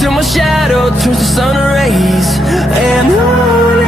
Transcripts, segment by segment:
Till my shadow turns to sun rays. And on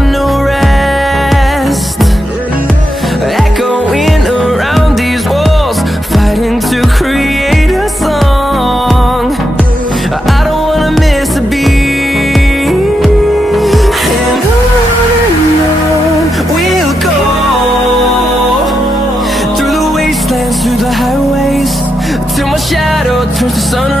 shadow turns to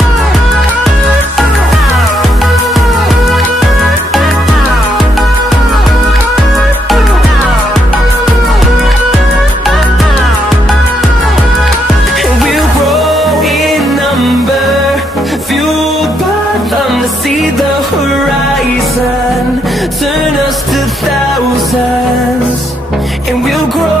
And we'll grow